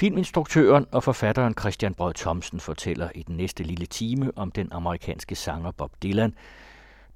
Filminstruktøren og forfatteren Christian Brød Thomsen fortæller i den næste lille time om den amerikanske sanger Bob Dylan,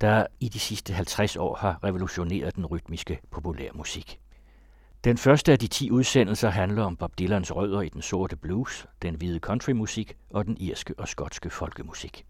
der i de sidste 50 år har revolutioneret den rytmiske populærmusik. Den første af de 10 udsendelser handler om Bob Dylans rødder i den sorte blues, den hvide countrymusik og den irske og skotske folkemusik.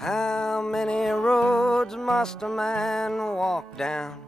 How many roads must a man walk down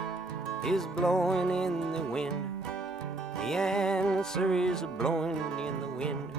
is blowing in the wind. The answer is blowing in the wind.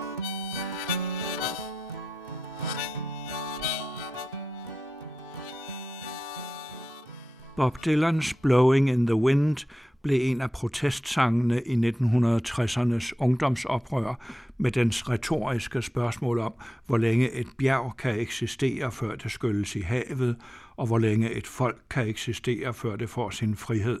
Bob Dylans Blowing in the Wind blev en af protestsangene i 1960'ernes ungdomsoprør med dens retoriske spørgsmål om, hvor længe et bjerg kan eksistere, før det skylles i havet, og hvor længe et folk kan eksistere, før det får sin frihed,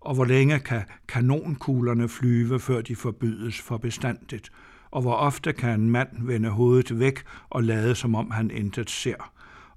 og hvor længe kan kanonkuglerne flyve, før de forbydes for bestandigt, og hvor ofte kan en mand vende hovedet væk og lade, som om han intet ser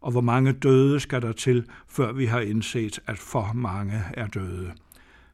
og hvor mange døde skal der til, før vi har indset, at for mange er døde.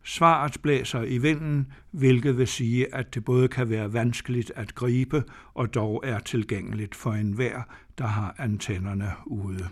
Svaret blæser i vinden, hvilket vil sige, at det både kan være vanskeligt at gribe og dog er tilgængeligt for enhver, der har antennerne ude.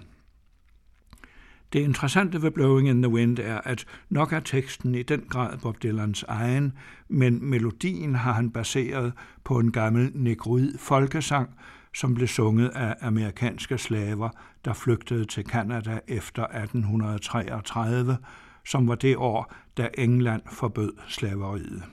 Det interessante ved Blowing in the Wind er, at nok er teksten i den grad Bob Dylans egen, men melodien har han baseret på en gammel negroid folkesang, som blev sunget af amerikanske slaver, der flygtede til Kanada efter 1833, som var det år, da England forbød slaveriet.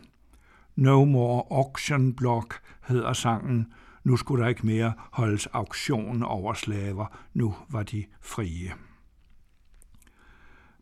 No More Auction Block hedder sangen. Nu skulle der ikke mere holdes auktion over slaver. Nu var de frie.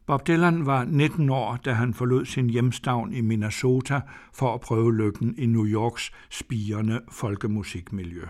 Bob Dylan var 19 år, da han forlod sin hjemstavn i Minnesota for at prøve lykken i New Yorks spirende folkemusikmiljø.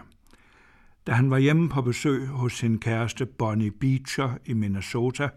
Da han var hjemme på besøg hos sin kæreste Bonnie Beecher i Minnesota,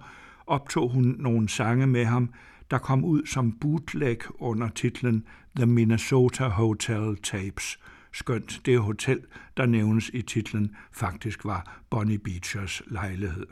optog hun nogle sange med ham, der kom ud som bootleg under titlen The Minnesota Hotel Tapes, skønt det hotel, der nævnes i titlen, faktisk var Bonnie Beechers lejlighed.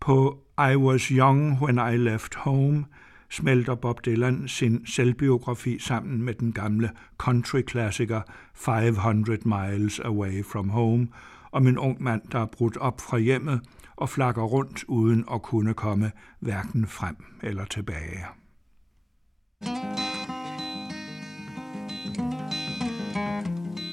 På I Was Young When I Left Home smelter Bob Dylan sin selvbiografi sammen med den gamle country-klassiker 500 Miles Away From Home om en ung mand, der er brudt op fra hjemmet og flakker rundt uden at kunne komme hverken frem eller tilbage.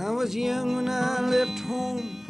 I was young when I left home,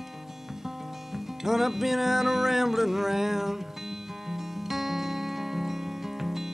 but I've been out rambling around.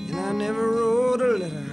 And I never wrote a letter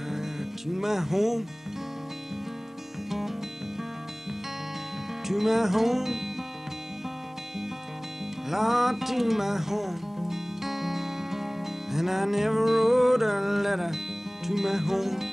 to my home. To my home. Lord, to my home. And I never wrote a letter to my home.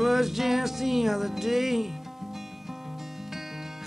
Was just the other day.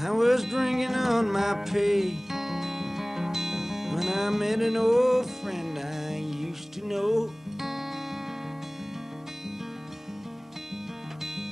I was drinking on my pay when I met an old friend I used to know.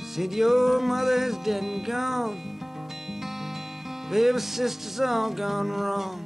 Said your mother's dead and gone, baby sister's all gone wrong,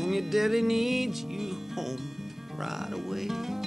and your daddy needs you home right away.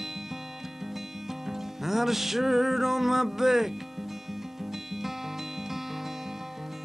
Had a shirt on my back,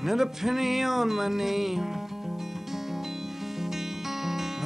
not a penny on my name.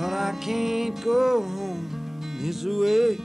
But I can't go home this way,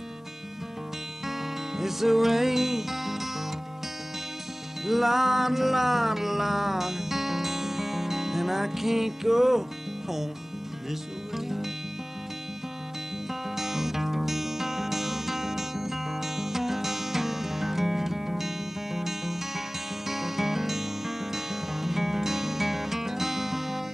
this way. Lord, Lord, Lord, and I can't go home this way.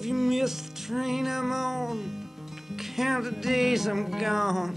If you miss the train I'm on, count the days I'm gone.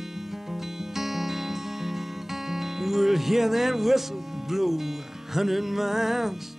You will hear that whistle blow a hundred miles.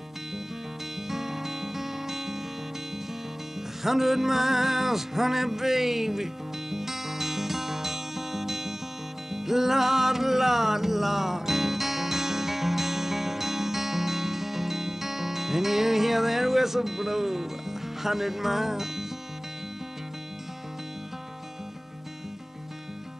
A hundred miles, honey, baby. Lord, Lord, Lord. And you hear that whistle blow hundred miles.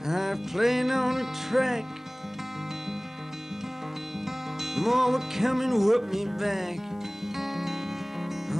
I've played on a track. More will come and whip me back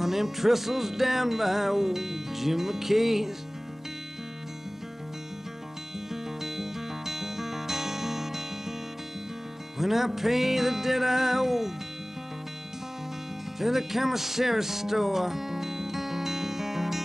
on them trestles down by old Jim McKay's. When I pay the debt I owe to the commissary store,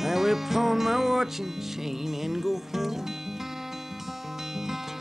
I will pawn my watch and chain and go home.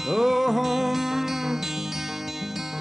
Go home,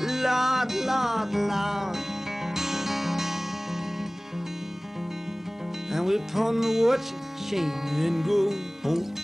Lord, Lord, Lord. I will pawn my watch and chain and go home.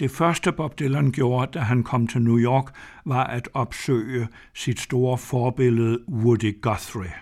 Det første Bob Dylan gjorde, da han kom til New York, var at opsøge sit store forbillede Woody Guthrie.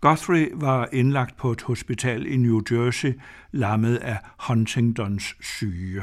Guthrie var indlagt på et hospital i New Jersey, lammet af Huntingtons syge.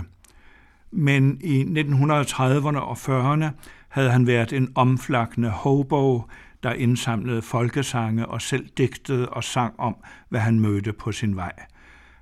Men i 1930'erne og 40'erne havde han været en omflakkende hobo, der indsamlede folkesange og selv digtede og sang om, hvad han mødte på sin vej –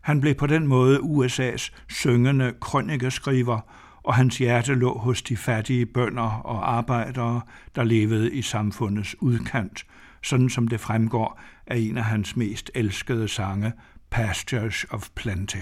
han blev på den måde USA's syngende krønikeskriver, og hans hjerte lå hos de fattige bønder og arbejdere, der levede i samfundets udkant, sådan som det fremgår af en af hans mest elskede sange, Pastures of Plenty.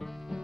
mighty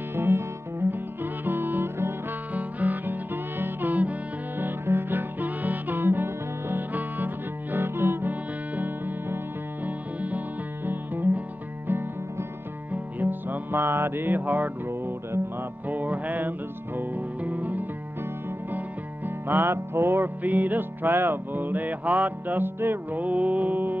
hot, dusty road.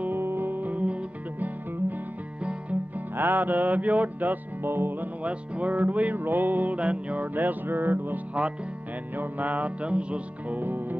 Out of your dust bowl and westward we rolled, and your desert was hot, and your mountains was cold.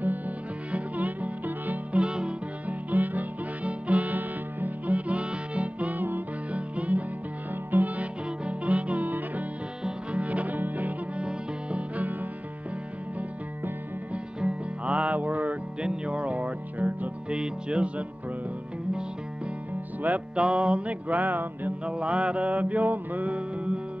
Peaches and prunes, slept on the ground in the light of your moon.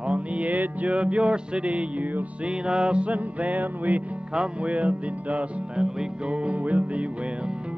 On the edge of your city you'll see us, and then we come with the dust and we go with the wind.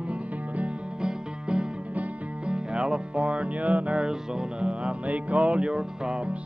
California and Arizona, I make all your crops.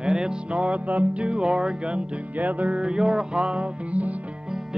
And it's north up to Oregon to gather your hops.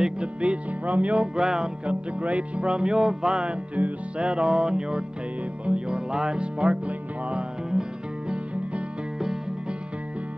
Dig the beets from your ground, cut the grapes from your vine to set on your table your light sparkling wine.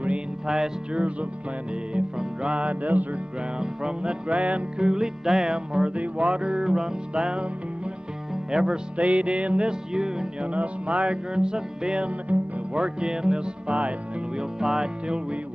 Green pastures of plenty from dry desert ground, from that grand Coulee Dam where the water runs down. Ever stayed in this union, us migrants have been. We'll work in this fight, and we'll fight till we win.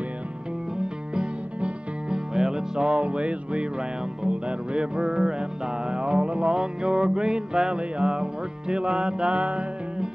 Well, it's always we ramble that river and I. All along your green valley I'll work till I die.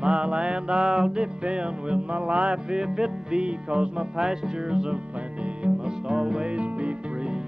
My land I'll defend with my life if it be, cause my pastures of plenty must always be free.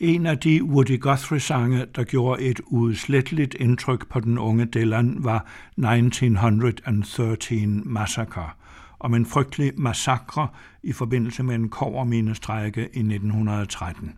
En af de Woody Guthrie-sange, der gjorde et udsletteligt indtryk på den unge Dylan, var 1913 Massacre – om en frygtelig massakre i forbindelse med en koverminestrække i 1913.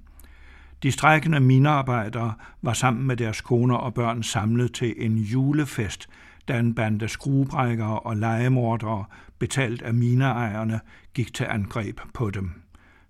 De strækkende minearbejdere var sammen med deres koner og børn samlet til en julefest, da en bande skruebrækkere og legemordere, betalt af mineejerne, gik til angreb på dem.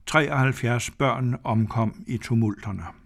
73 børn omkom i tumulterne.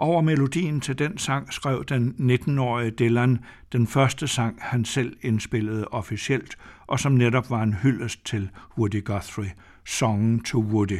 Over melodien til den sang skrev den 19-årige Dylan den første sang, han selv indspillede officielt, og som netop var en hyldest til Woody Guthrie, Song to Woody.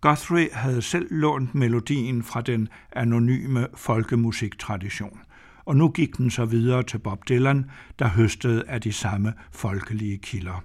Guthrie havde selv lånt melodien fra den anonyme folkemusiktradition, og nu gik den så videre til Bob Dylan, der høstede af de samme folkelige kilder.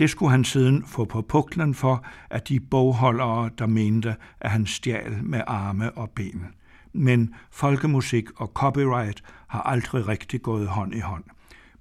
Det skulle han siden få på puklen for, at de bogholdere, der mente, at han stjal med arme og ben. Men folkemusik og copyright har aldrig rigtig gået hånd i hånd.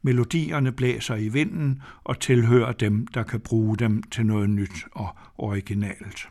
Melodierne blæser i vinden og tilhører dem, der kan bruge dem til noget nyt og originalt.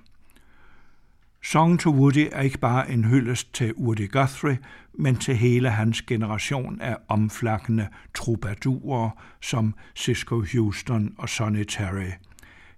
Song to Woody er ikke bare en hyldest til Woody Guthrie, men til hele hans generation af omflakkende troubadurer som Cisco Houston og Sonny Terry.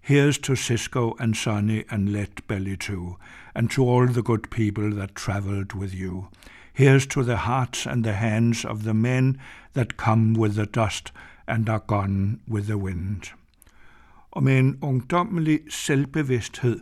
Here's to Cisco and Sonny and Let Belly too, and to all the good people that traveled with you. Here's to the hearts and the hands of the men that come with the dust and are gone with the wind. Og med en ungdommelig selvbevidsthed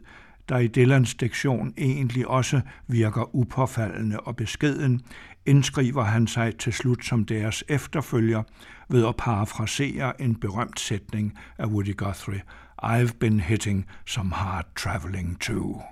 der i Dylans diktion egentlig også virker upåfaldende og beskeden, indskriver han sig til slut som deres efterfølger ved at parafrasere en berømt sætning af Woody Guthrie. I've been hitting some hard traveling too.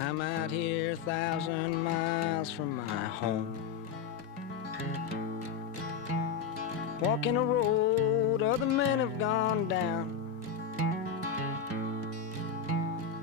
I'm out here a thousand miles from my home. walking a road other men have gone down.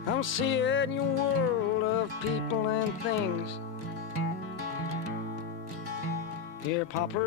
I'm seeing your world of people and things. Here, paupers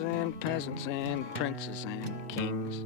and peasants and princes and kings.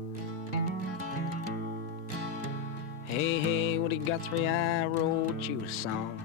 Hey, hey, Woody Guthrie, I wrote you a song.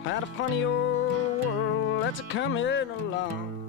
About a funny old world that's a coming along.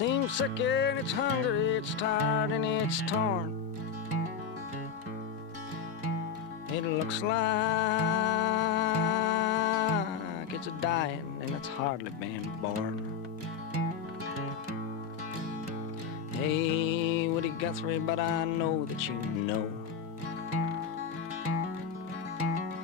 Seems sick and it's hungry, it's tired and it's torn. It looks like it's dying and it's hardly been born. Hey, Woody Guthrie, but I know that you know.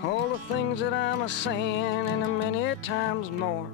all the things that I'm a saying and a many times more.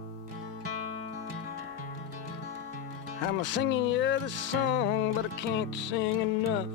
I'm a singing you this song, but I can't sing enough.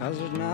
Cause there's not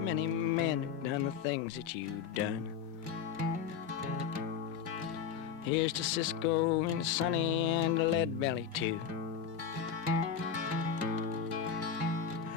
many men who've done the things that you've done. Here's to Cisco and Sonny and Lead Belly too.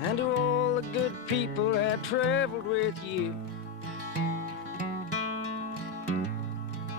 and to all the good people that traveled with you.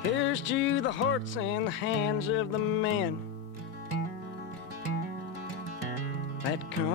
Here's to the hearts and the hands of the men that come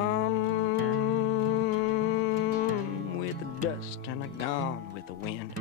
with the dust and are gone with the wind.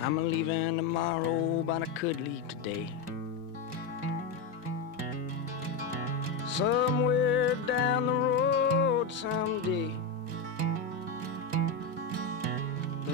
I'm a leaving tomorrow, but I could leave today. somewhere down the road someday.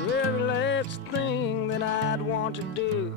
Very last thing that I'd want to do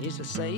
is to say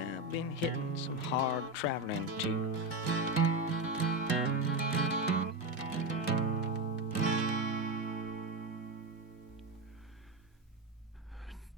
I've been hitting some hard traveling too.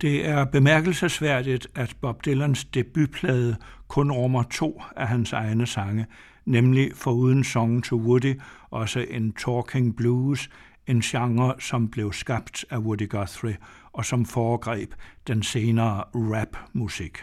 Det er bemærkelsesværdigt, at Bob Dylans debutplade kun rummer to af hans egne sange, nemlig foruden Song to Woody, også en talking blues, en genre, som blev skabt af Woody Guthrie og som foregreb den senere rap-musik.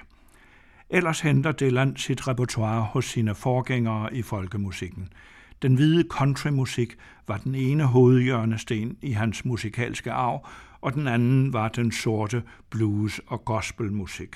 Ellers henter Dylan sit repertoire hos sine forgængere i folkemusikken. Den hvide countrymusik var den ene hovedhjørnesten i hans musikalske arv, og den anden var den sorte blues- og gospelmusik.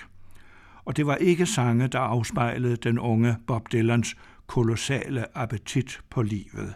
Og det var ikke sange, der afspejlede den unge Bob Dylans kolossale appetit på livet.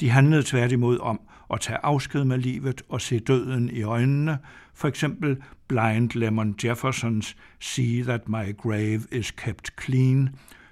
De handlede tværtimod om at tage afsked med livet og se døden i øjnene, for eksempel Blind Lemon Jeffersons See That My Grave Is Kept Clean,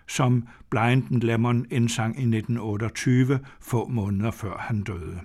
som Blind Lemon indsang i 1928, få måneder før han døde.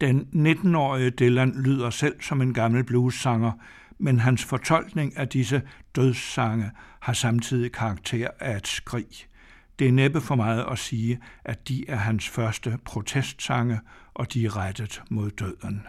Den 19-årige Dylan lyder selv som en gammel bluessanger, men hans fortolkning af disse dødssange har samtidig karakter af et skrig. Det er næppe for meget at sige, at de er hans første protestsange, og de er rettet mod døden.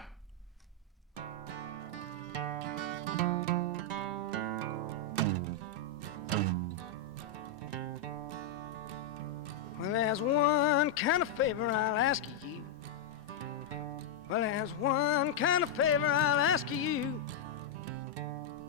Well, there's one kind of favor I'll ask you. Well, there's one kind of favor I'll ask you.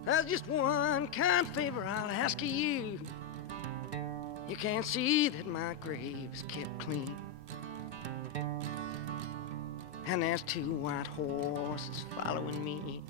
There's just one kind of favor I'll ask you. You can't see that my grave is kept clean. And there's two white horses following me.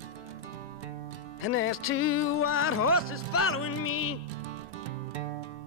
And there's two white horses following me.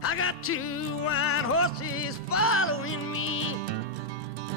I got two white horses following me,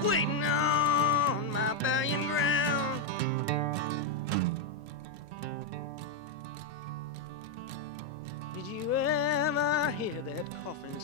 waiting on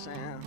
sound?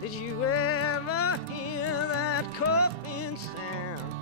Did you ever hear that coughing sound?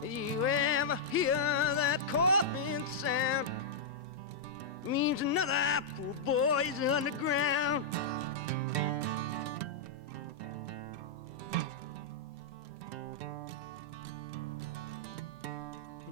Did you ever hear that coughing sound? means another poor boy's underground.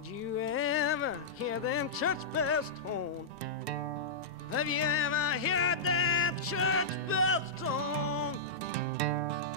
Did you ever hear them church bells tone? Have you ever heard that church bells tone?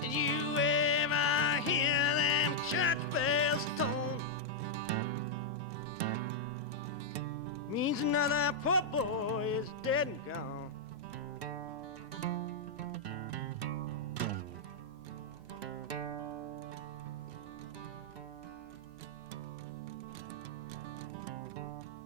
Did you ever hear them church bells tone? Means another poor boy is dead and gone.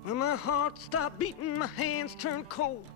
When my heart stopped beating, my hands turned cold.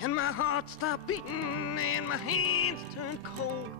And my heart stopped beating, and my hands turned cold.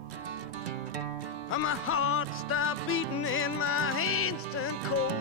When my heart stopped beating, and my hands turned cold.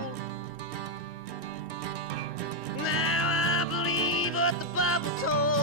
Now I believe what the Bible told.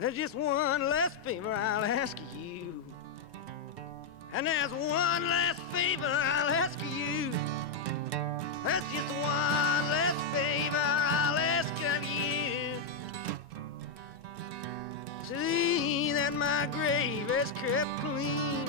There's just one last favor I'll ask you. And there's one last favor I'll ask you. There's just one last favor I'll ask of you. See that my grave is kept clean.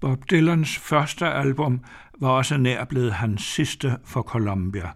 Bob Dylans første album var også nær blevet hans sidste for Columbia.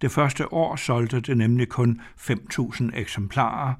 Det første år solgte det nemlig kun 5.000 eksemplarer,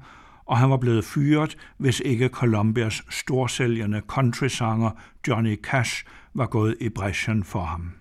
og han var blevet fyret, hvis ikke Columbias storsælgende countrysanger Johnny Cash var gået i bræschen for ham.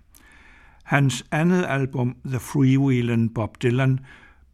Hans andet album, The Freewheelin' Bob Dylan,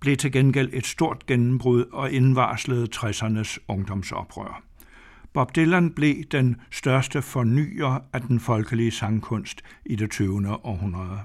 blev til gengæld et stort gennembrud og indvarslede 60'ernes ungdomsoprør. Bob Dylan blev den største fornyer af den folkelige sangkunst i det 20. århundrede.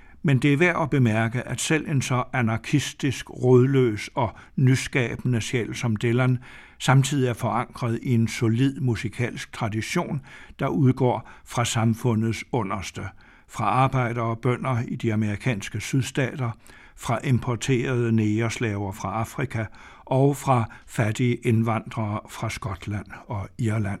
Men det er værd at bemærke, at selv en så anarkistisk, rådløs og nyskabende sjæl som Dylan samtidig er forankret i en solid musikalsk tradition, der udgår fra samfundets underste, fra arbejdere og bønder i de amerikanske sydstater, fra importerede nægerslaver fra Afrika og fra fattige indvandrere fra Skotland og Irland.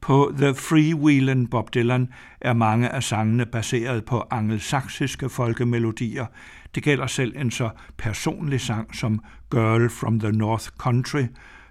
På The Freewheelin' Bob Dylan er mange af sangene baseret på angelsaksiske folkemelodier. Det gælder selv en så personlig sang som Girl from the North Country,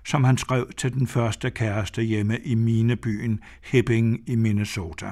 som han skrev til den første kæreste hjemme i minebyen Hibbing i Minnesota.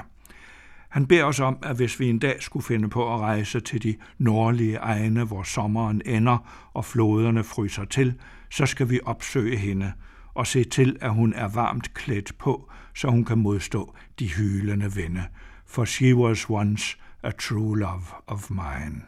Han beder os om, at hvis vi en dag skulle finde på at rejse til de nordlige egne, hvor sommeren ender og floderne fryser til, så skal vi opsøge hende og se til, at hun er varmt klædt på, så hun kan modstå de hylende vinde. For she was once a true love of mine.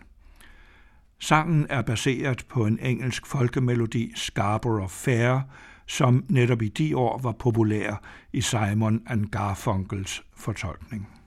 Sangen er baseret på en engelsk folkemelodi, Scarborough Fair, som netop i de år var populær i Simon and Garfunkels fortolkning.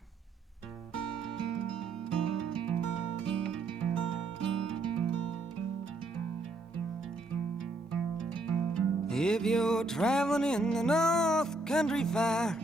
If you're traveling in the North Country Fair,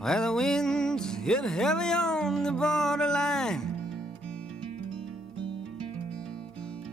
where the winds hit heavy on the borderline,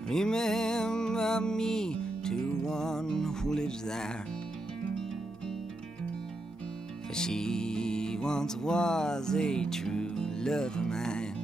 remember me to one who lives there. For she once was a true love of mine.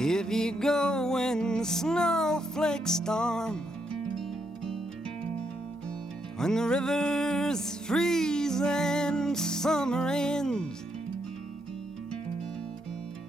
If you go when the snowflakes storm, when the rivers freeze and summer ends,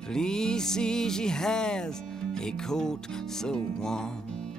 please see she has a coat so warm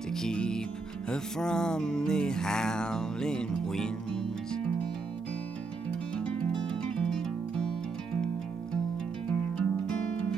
to keep her from the howling winds.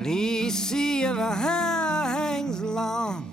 Please see if her hair hangs long.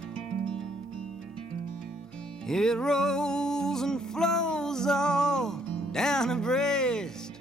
It rolls and flows all down her breast.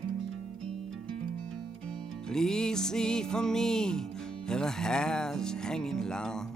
Please see for me if her hair's hanging long.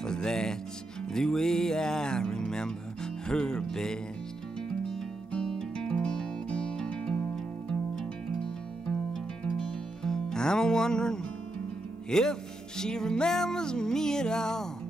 For that's the way I remember her best. If she remembers me at all.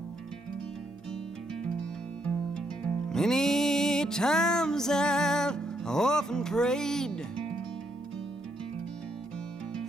Many times I've often prayed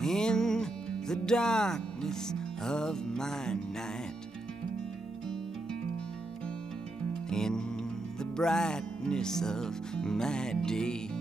in the darkness of my night, in the brightness of my day.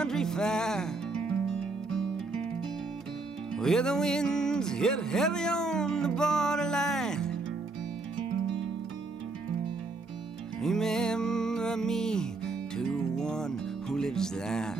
Country Fair, where the winds hit heavy on the borderline, remember me to one who lives there.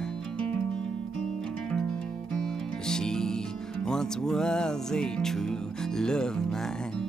She once was a true love of mine.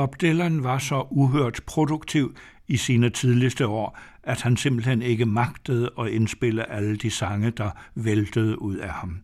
Bob Dylan var så uhørt produktiv i sine tidligste år, at han simpelthen ikke magtede at indspille alle de sange, der væltede ud af ham.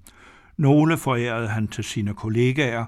Nogle forærede han til sine kollegaer,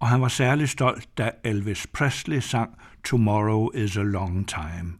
og han var særlig stolt, da Elvis Presley sang Tomorrow is a Long Time.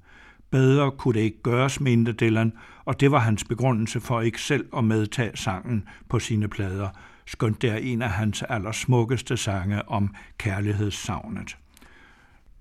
Bedre kunne det ikke gøres, mente Dylan, og det var hans begrundelse for ikke selv at medtage sangen på sine plader, skønt det er en af hans allersmukkeste sange om kærlighedssavnet.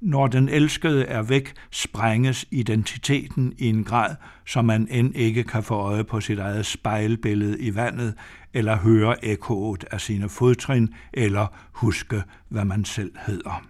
Når den elskede er væk, sprænges identiteten i en grad, så man end ikke kan få øje på sit eget spejlbillede i vandet, eller høre ekkoet af sine fodtrin, eller huske, hvad man selv hedder.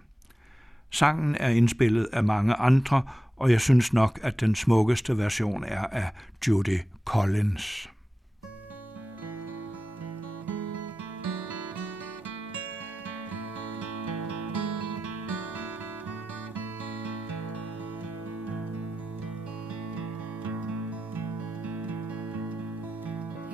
Sangen er indspillet af mange andre, og jeg synes nok, at den smukkeste version er af Judy Collins.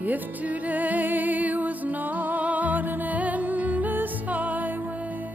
If today was not an endless highway,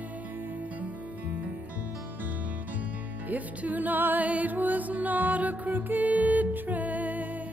if tonight was not a crooked trail,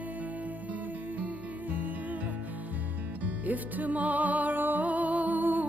if tomorrow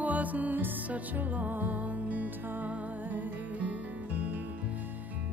wasn't such a long time,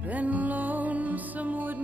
then lonesome would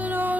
it all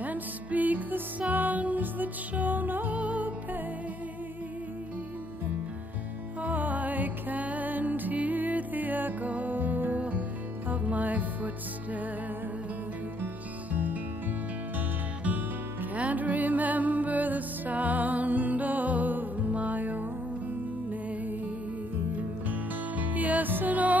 Yes, and only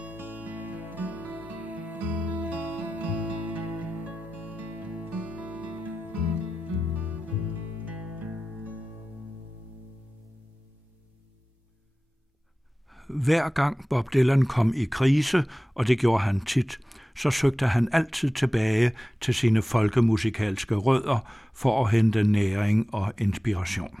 Hver gang Bob Dylan kom i krise, og det gjorde han tit, så søgte han altid tilbage til sine folkemusikalske rødder for at hente næring og inspiration.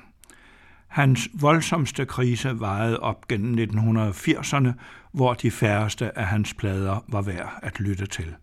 Hans voldsomste krise varede op gennem 1980'erne, hvor de færreste af hans plader var værd at lytte til.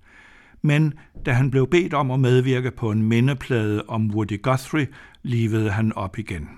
Men da han blev bedt om at medvirke på en mindeplade om Woody Guthrie, livede han op igen.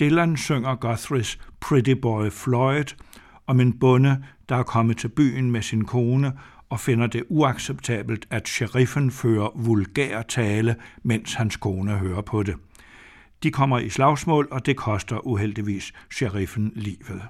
Dylan synger Guthrie's Pretty Boy Floyd om en bonde, der er kommet til byen med sin kone og finder det uacceptabelt, at sheriffen fører vulgær tale, mens hans kone hører på det. De kommer i slagsmål, og det koster uheldigvis sheriffen livet.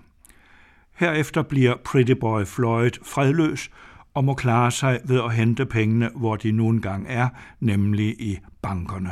Herefter bliver Pretty Boy Floyd fredløs og må klare sig ved at hente pengene, hvor de nu engang er, nemlig i bankerne.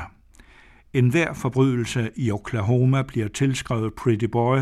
En hver forbrydelse i Oklahoma bliver tilskrevet Pretty Boy,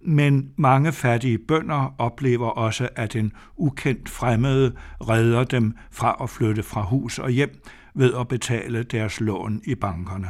men mange fattige bønder oplever også, at en ukendt fremmede redder dem fra at flytte fra hus og hjem ved at betale deres lån i bankerne.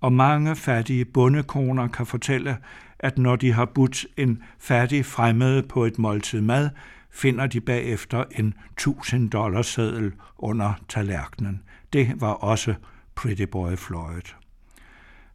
Og mange fattige bondekoner kan fortælle, at når de har budt en fattig fremmede på et måltid mad, finder de bagefter en 1000 dollars seddel under tallerkenen. Det var også Pretty Boy Floyd.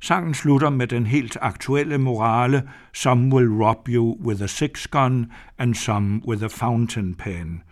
Sangen slutter med den helt aktuelle morale Some will rob you with a six gun and some with a fountain pen.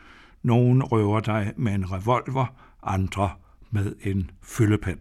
Nogen røver dig med en revolver, andre med en fyldepen.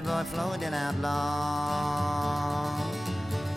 Pretty boy Floyd and outlaw.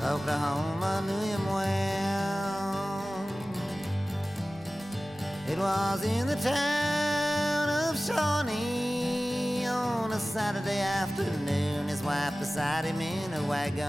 Oklahoma knew him well. It was in the town of Shawnee on a Saturday afternoon. His wife beside him in a wagon.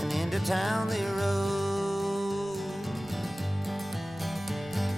And into town they rode.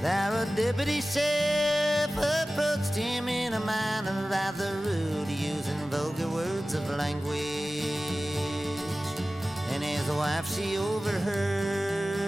There a deputy sheriff approached him in a manner rather rude, using vulgar words of language And his wife she overheard.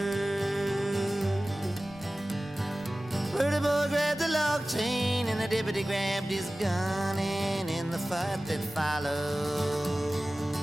Pretty boy grabbed the log chain and the deputy grabbed his gun and in the fight that followed,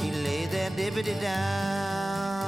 he laid that deputy down.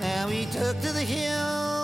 Now he took to the hills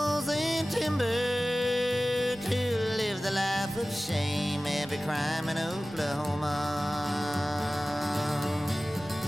timber to live the life of shame every crime in Oklahoma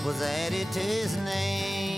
was added to his name.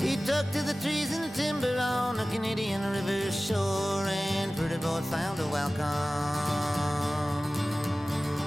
He took to the trees and the timber on the Canadian River shore, and pretty boy found a welcome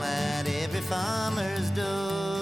at every farmer's door.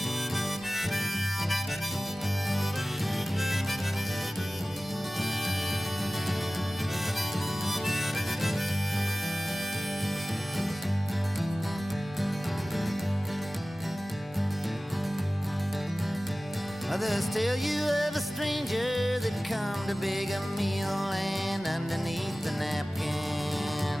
Tell you of a stranger that come to beg a meal and underneath the napkin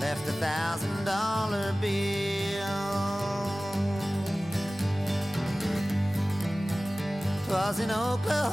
left a thousand dollar bill. Twas in Oklahoma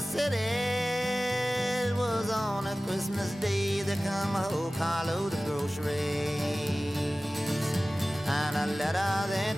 City. It was on a Christmas day. There come a whole carload of groceries and a letter that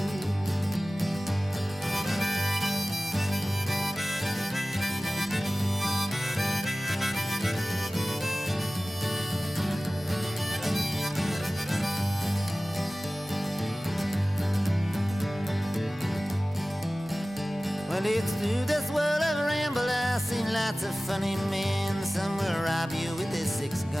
Well, it's through this world of ramble I've seen lots of funny men. Some will rob you with a six gun,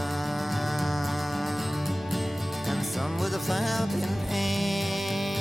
and some with a fountain pen.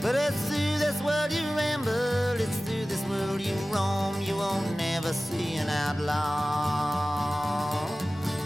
But it's through this world you ramble, it's through this world you roam. You won't never see an outlaw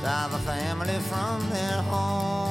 drive a family from their home.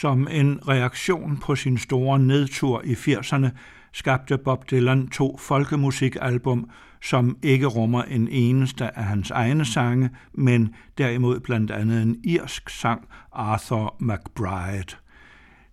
Som en reaktion på sin store nedtur i 80'erne skabte Bob Dylan to folkemusikalbum, som ikke rummer en eneste af hans egne sange, men derimod blandt andet en irsk sang, Arthur McBride.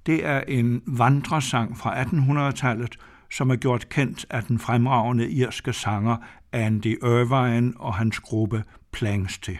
Det er en vandresang fra 1800-tallet, som er gjort kendt af den fremragende irske sanger Andy Irvine og hans gruppe Plangsty.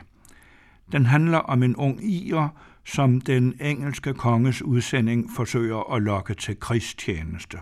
Den handler om en ung irer, som den engelske konges udsending forsøger at lokke til krigstjeneste.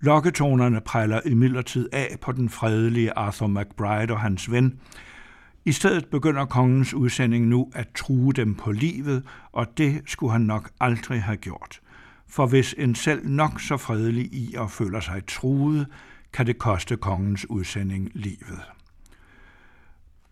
Lokketonerne præller imidlertid af på den fredelige Arthur McBride og hans ven. I stedet begynder kongens udsending nu at true dem på livet, og det skulle han nok aldrig have gjort. For hvis en selv nok så fredelig i og føler sig truet, kan det koste kongens udsending livet.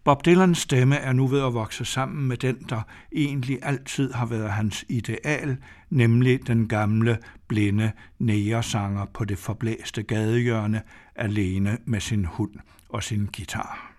Bob Dylans stemme er nu ved at vokse sammen med den, der egentlig altid har været hans ideal, nemlig den gamle, blinde nægersanger på det forblæste gadehjørne, alene med sin hund og sin guitar.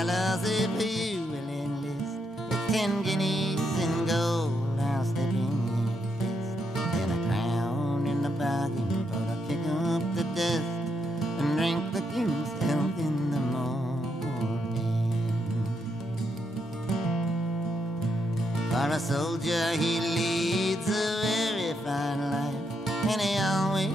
fellas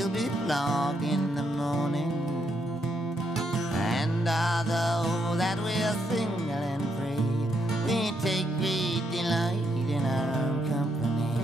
you'll be flogged in the morning. And although that we're single and free, we take great delight in our own company.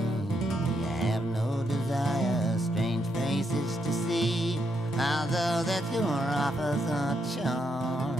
We have no desire, strange faces to see, although that your offers are charming.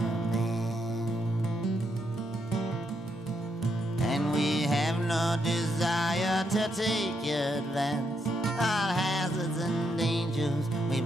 And we have no desire to take advance. I'll have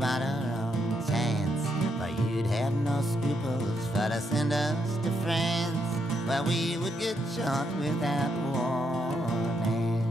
about our own chance. But you'd have no scruples for to send us to France, where we would get shot without warning.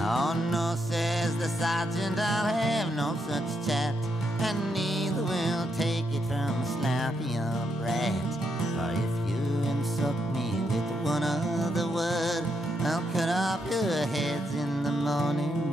Oh no, says the sergeant, I'll have no such chat, and neither will take it from a sloppy old brat. For if you insult me with one other word, I'll cut off your heads in the morning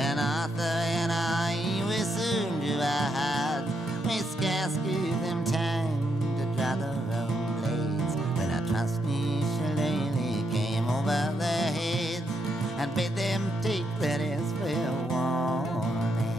and Arthur and I, we soon drew our hearts. We scarce gave them time to draw their own blades. When a trusty shillelagh came over their heads and bid them take that as fair warning.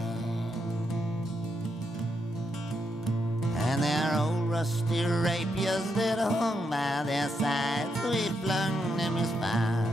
And their old rusty rapiers that hung by their sides, we flung them as far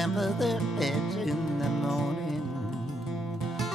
temper their heads in the morning.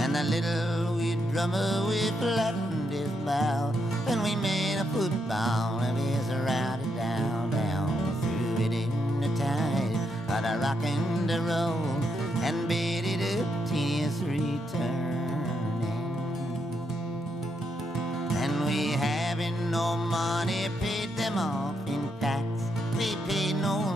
And the little wee drummer, we flattened his mouth, and we made a football of his routed down, down. Threw it in the tide, on a rock and a roll, and be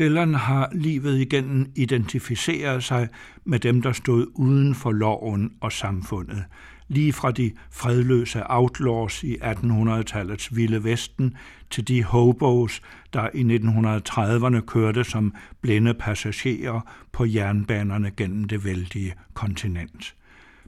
Bob Dylan har livet igennem identificeret sig med dem, der stod uden for loven og samfundet. Lige fra de fredløse outlaws i 1800-tallets vilde vesten til de hobos, der i 1930'erne kørte som blinde passagerer på jernbanerne gennem det vældige kontinent.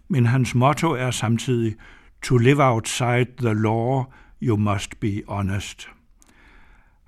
Men hans motto er samtidig To live outside the law, you must be honest.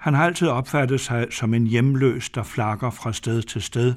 Han har altid opfattet sig som en hjemløs, der flakker fra sted til sted,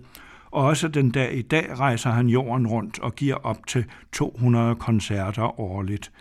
og også den dag i dag rejser han jorden rundt og giver op til 200 koncerter årligt.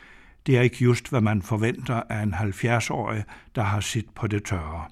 Det er ikke just, hvad man forventer af en 70-årig, der har sit på det tørre.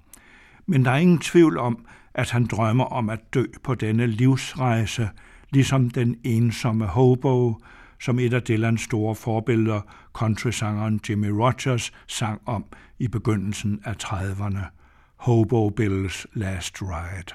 Men der er ingen tvivl om, at han drømmer om at dø på denne livsrejse, ligesom den ensomme hobo, som et af Dylans store forbilleder, countrysangeren Jimmy Rogers, sang om i begyndelsen af 30'erne. Hobo Bill's Last Ride.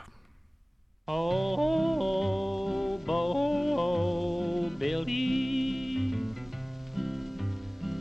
Oh, Bo Billy,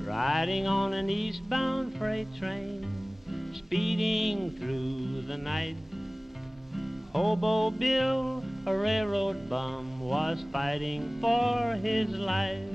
riding on an eastbound freight train, speeding through the night. Hobo Bill, a railroad bum, was fighting for his life.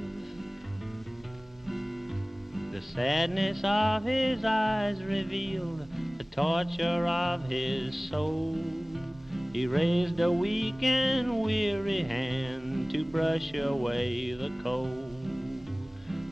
The sadness of his eyes revealed the torture of his soul. He raised a weak and weary hand to brush away the cold.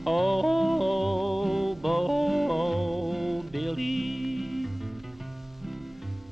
Oh, Bo Billy.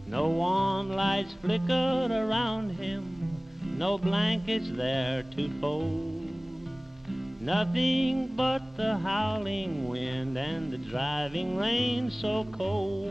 No warm lights flickered around him, no blankets there to fold. Nothing but the howling wind and the driving rain so cold.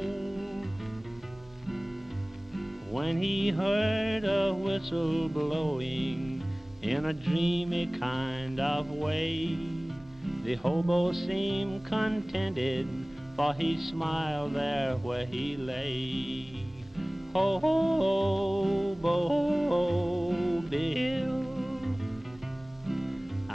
When he heard a whistle blowing in a dreamy kind of way, the hobo seemed contented, for he smiled there where he lay. Hobo Bill.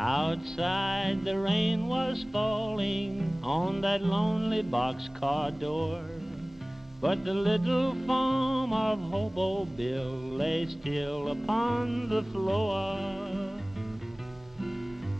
Outside the rain was falling on that lonely boxcar door. But the little form of Hobo Bill lay still upon the floor.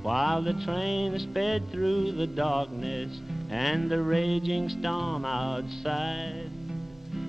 While the train sped through the darkness and the raging storm outside,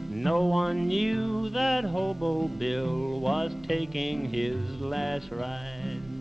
no one knew that Hobo Bill was taking his last ride.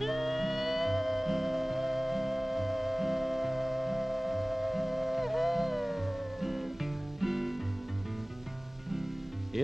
It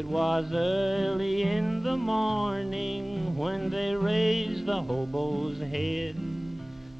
was early in the morning when they raised the hobo's head.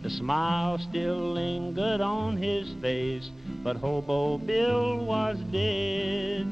The smile still lingered on his face, but Hobo Bill was dead.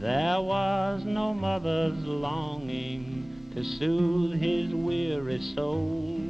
There was no mother's longing to soothe his weary soul,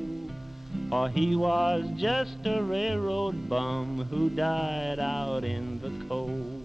for he was just a railroad bum who died out in the cold.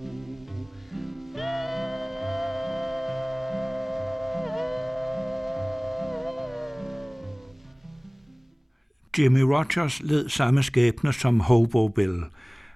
Jimmy Rogers led samme skæbne som Hobo Bill.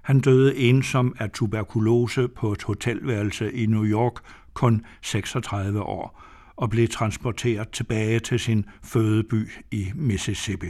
Han døde ensom af tuberkulose på et hotelværelse i New York, kun 36 år, og blev transporteret tilbage til sin fødeby i Mississippi.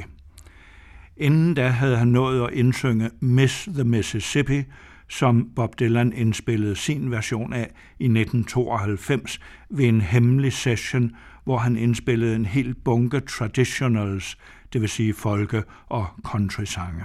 Inden da havde han nået at indsynge Miss the Mississippi, som Bob Dylan indspillede sin version af i 1992 ved en hemmelig session, hvor han indspillede en hel bunke traditionals, det vil sige folke- og country-sange.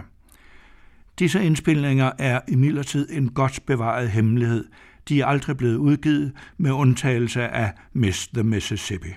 Disse indspilninger er imidlertid en godt bevaret hemmelighed. De er aldrig blevet udgivet med undtagelse af Miss the Mississippi.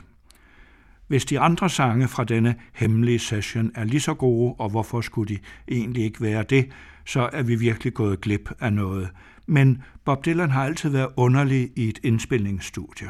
Hvis de andre sange fra denne hemmelige session er lige så gode, og hvorfor skulle de egentlig ikke være det, så er vi virkelig gået glip af noget. Men Bob Dylan har altid været underlig i et indspilningsstudie.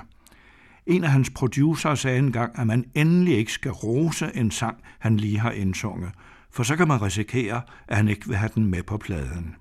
En af hans producer sagde engang, at man endelig ikke skal rose en sang, han lige har indsunget, for så kan man risikere, at han ikke vil have den med på pladen.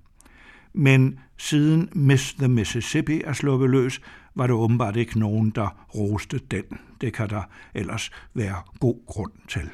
Men siden Miss the Mississippi er sluppet løs, var der åbenbart ikke nogen, der roste den. Det kan der ellers være god grund til.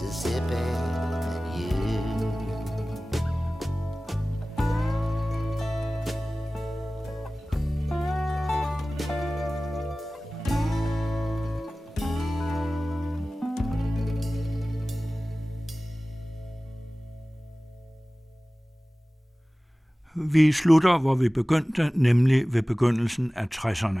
Vi slutter, hvor vi begyndte, nemlig ved begyndelsen af 60'erne.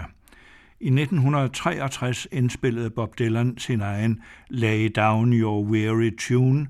I 1963 indspillede Bob Dylan sin egen Lay Down Your Weary Tune,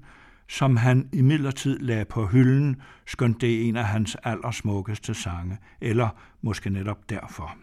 som han imidlertid lagde på hylden, skønt det er en af hans allersmukkeste sange, eller måske netop derfor.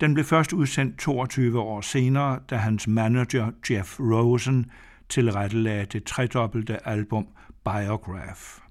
Den blev først udsendt 22 år senere, da hans manager Jeff Rosen tilrettelagde det tredobbelte album Biograph.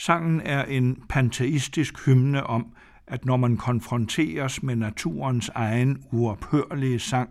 Sangen er en panteistisk hymne om, at når man konfronteres med naturens egen uophørlige sang,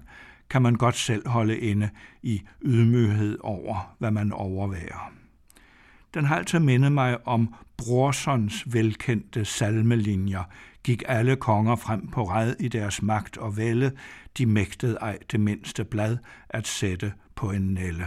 kan man godt selv holde inde i ydmyghed over, hvad man overværer. Den har altid mindet mig om Brorsons velkendte salmelinjer. Gik alle konger frem på red i deres magt og vælde, de mægtede ej det mindste blad at sætte på en nælle.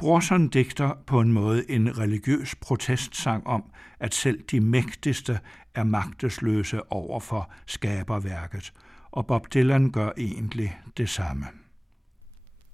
Brorson digter på en måde en religiøs protestsang om, at selv de mægtigste er magtesløse over for skaberværket, og Bob Dylan gør egentlig det samme.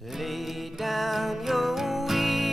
Lay down your weary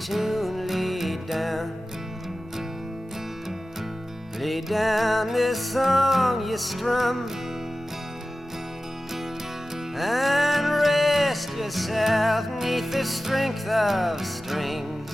tune, lay down. Lay down this song you strum and rest yourself neath the strength of strings.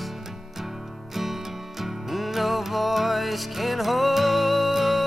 No voice can hope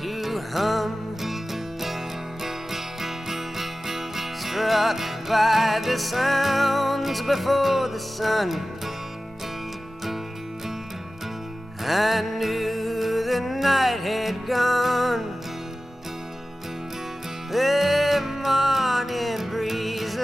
to hum. Struck by the sounds before the sun. I knew the night had gone. The morning breeze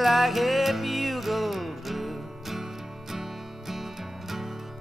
like a bugle blew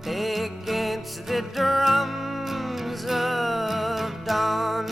against the drums of dawn.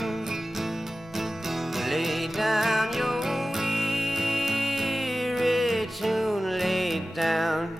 Lay down your weary tune, lay down.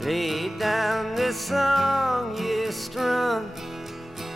Lay down the song you strum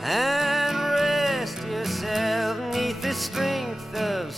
and rest yourself neath the strength of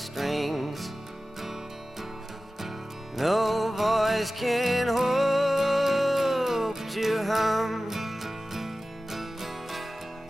Voice can hope to hum.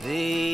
The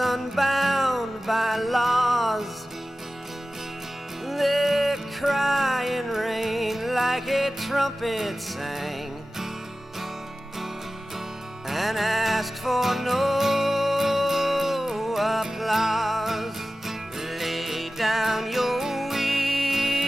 unbound by laws. The crying rain like a trumpet sang and asked for no applause. Lay down your weary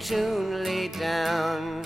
tune, lay down.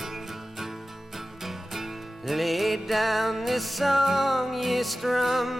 Lay down this song you strum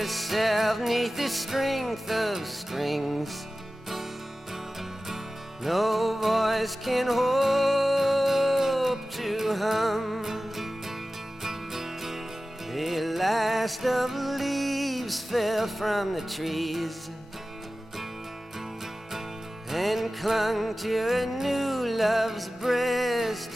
yourself neath the strength of strings. No voice can hope to hum. The last of leaves fell from the trees and clung to a new love's breast.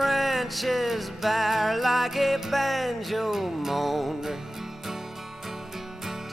Branches bare like a banjo moan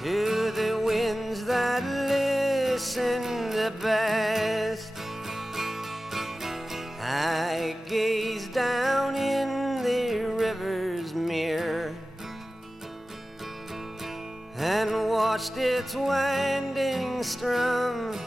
to the winds that listen the best. I gaze down in the river's mirror and watched its winding strum.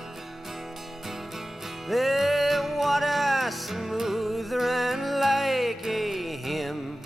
The water smoother Lutheran like a hymn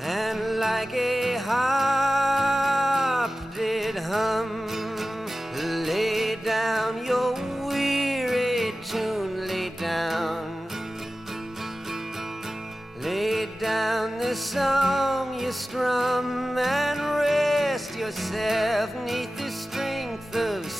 and like a harp did hum. Lay down your weary tune, lay down, lay down the song you strum and rest yourself neath the strength of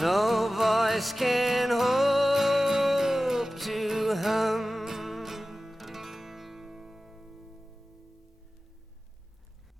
No voice can hope to hum.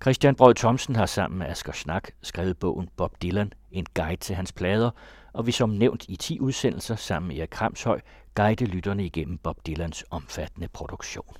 Christian Brød Thomsen har sammen med Asger Snak skrevet bogen Bob Dylan, en guide til hans plader, og vi som nævnt i 10 udsendelser sammen med Erik Kramshøj guide lytterne igennem Bob Dylans omfattende produktion.